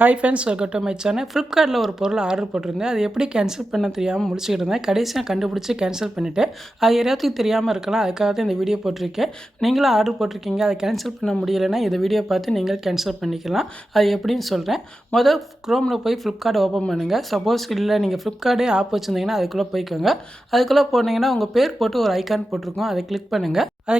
Hi friends welcome to my channel ஃப்ளிப்கார்ட்டில் ஒரு பொருள் ஆர்டர் போட்டிருந்தேன். அது எப்படி கேன்சல் பண்ண தெரியாமல் முடிச்சுக்கிட்டு இருந்தேன். கடைசியாக கண்டுபிடிச்சி கேன்சல் பண்ணிவிட்டேன் அது எல்லாத்துக்கும் தெரியாமல் இருக்கலாம். அதுக்காக தான் இந்த வீடியோ போட்டிருக்கேன். நீங்களும் ஆர்டர் போட்டிருக்கீங்க. அதை கேன்சல் பண்ண முடியலைன்னா இந்த வீடியோ பார்த்து நீங்கள் கேன்சல் பண்ணிக்கலாம். அது எப்படின்னு சொல்கிறேன் மொதல் க்ரோமில் போய் ஃப்ளிப்கார்ட் ஓப்பன் பண்ணுங்கள் சப்போஸ் இல்லை நீங்கள் ஃப்ளிப்கார்ட்டே ஆப் வச்சுருந்தீங்கன்னா அதுக்குள்ளே போய்க்கோங்க. அதுக்குள்ளே போனீங்கன்னா உங்கள் பேர் போட்டு ஒரு ஐக்கான் போட்டிருக்கோம். அதை கிளிக் பண்ணுங்கள் அதை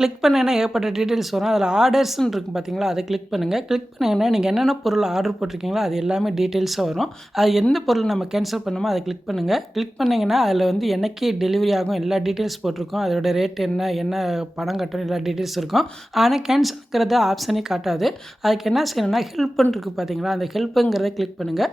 கிளிக் பண்ணீங்கன்னா ஏகப்பட்ட டீட்டெயில்ஸ் வரும். அதில் ஆர்டர்ஸ்னு இருக்கும் பார்த்தீங்களா அதை கிளிக் பண்ணுங்கள் கிளிக் பண்ணிங்கன்னா நீங்கள் என்னென்ன பொருள் ஆர்டர் போட்டிருக்கீங்களோ அது எல்லாமே டீட்டெயில்ஸாக வரும். அது எந்த பொருள் நம்ம கேன்சல் பண்ணுமோ அதை கிளிக் பண்ணுங்கள் கிளிக் பண்ணிங்கன்னா அதில் வந்து எனக்கே டெலிவரி ஆகும் எல்லா டீட்டெயில்ஸ் போட்டிருக்கோம். அதோட ரேட் என்ன என்ன பணம் கட்டணும் எல்லா டீட்டெயில்ஸ் இருக்கும். ஆனால் கேன்சல்ங்கிறத ஆப்ஷனே காட்டாது. அதுக்கு என்ன செய்யணும்னா ஹெல்ப்னு இருக்குது பார்த்தீங்களா அந்த ஹெல்ப்புங்கிறத கிளிக் பண்ணுங்கள்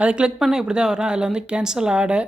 அதை கிளிக் பண்ண இப்படி தான் வரும். அதில் வந்து cancel order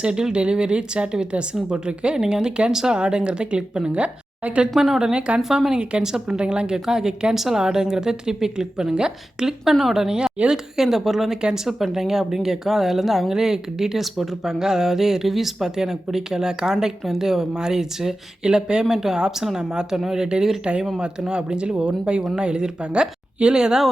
schedule delivery chat with அஸ்ன்னு போட்டிருக்கு. நீங்கள் வந்து கேன்சல் ஆர்டருங்கிறத கிளிக் பண்ணுங்கள் அதை கிளிக் பண்ண உடனே கன்ஃபார்மாக நீங்கள் கேன்சல் பண்ணுறீங்களான்னு கேட்கும். அதுக்கு கேன்சல் ஆர்டருங்கிறத திருப்பி கிளிக் பண்ணுங்கள் கிளிக் பண்ண உடனே எதுக்காக இந்த பொருள் வந்து கேன்சல் பண்ணுறீங்க அப்படின்னு கேட்கும். அதில் வந்து அவங்களே டீட்டெயில்ஸ் போட்டிருப்பாங்க. அதாவது ரிவ்யூஸ் பார்த்து எனக்கு பிடிக்கல காண்டாக்ட் வந்து மாறிடுச்சு இல்லை பேமெண்ட் ஆப்ஷனை நான் மாற்றணும் இல்லை டெலிவரி டைமை மாற்றணும் அப்படின்னு சொல்லி ஒன் பை ஒன்னாக எழுதியிருப்பாங்க. இதில் ஏதாவது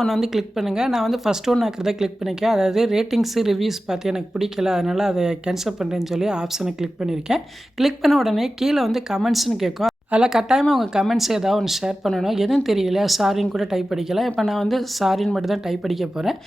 ஒன்று வந்து கிளிக் பண்ணுங்கள் நான் வந்து ஃபஸ்ட் ஒன்று ஆக்கிறத கிளிக் பண்ணிக்கேன். அதாவது ரேட்டிங்ஸு ரிவ்யூஸ் பார்த்து எனக்கு பிடிக்கல. அதனால் அதை கேன்சல் பண்ணுறேன்னு சொல்லி ஆப்ஷனை கிளிக் பண்ணியிருக்கேன். கிளிக் பண்ண உடனே கீழே வந்து கமெண்ட்ஸ்னு கேட்கும். அதில் கட்டாயமாக உங்கள் கமெண்ட்ஸ் ஏதாவது ஒன்று ஷேர் பண்ணணும். எதுவும் தெரியல. சாரின்னு கூட டைப் அடிக்கலாம் இப்போ நான் வந்து சாரின்னு மட்டும் தான் டைப் அடிக்க போகிறேன்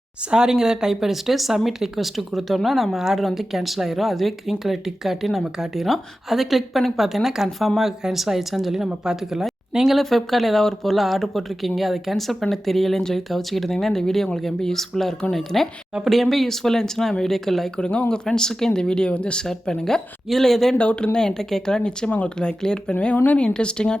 சாரிங்கிறத டைப் அடிச்சுட்டு சப்மிட் ரிக்வஸ்ட்டு கொடுத்தோம்னா நம்ம ஆர்டர் வந்து கேன்சல் ஆகிரும் அதுவே க்ரீன் கலர் டிக் காட்டி நம்ம காட்டிடும் அதை கிளிக் பண்ணி பார்த்தீங்கன்னா கன்ஃபார்மாக கேன்சல் ஆயிடுச்சான்னு சொல்லி நம்ம பார்த்துக்கலாம். நீங்களும் ஃப்ளிப்கார்ட்டில் ஏதாவது ஒரு பொருளை ஆர்டர் போட்டிருக்கீங்க அதை கேன்சல் பண்ண தெரியலன்னு சொல்லி தவிச்சிக்கிட்டு இருந்தீங்கன்னா இந்த வீடியோ உங்களுக்கு ரொம்ப யூஸ்ஃபுல்லாக இருக்கும்னு நினைக்கிறேன். அப்படி ரொம்ப யூஸ்ஃபுல்லாக இருந்துச்சுன்னா நம்ம வீடியோக்கு லைக் கொடுங்க. உங்கள் ஃப்ரெண்ட்ஸுக்கு இந்த வீடியோ வந்து ஷேர் பண்ணுங்கள் இதில் ஏதேனும் டவுட் இருந்தால் என்கிட்ட கேட்கலாம். நிச்சயமாக உங்களுக்கு நான் கிளியர் பண்ணுவேன். இன்னொரு இன்ட்ரெஸ்டிங்காக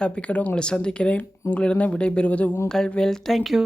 டாப்பிக்கோடு உங்களை சந்திக்கிறேன். உங்களிடம் விடைபெறுவது உங்கள் வெல் தேங்க்யூ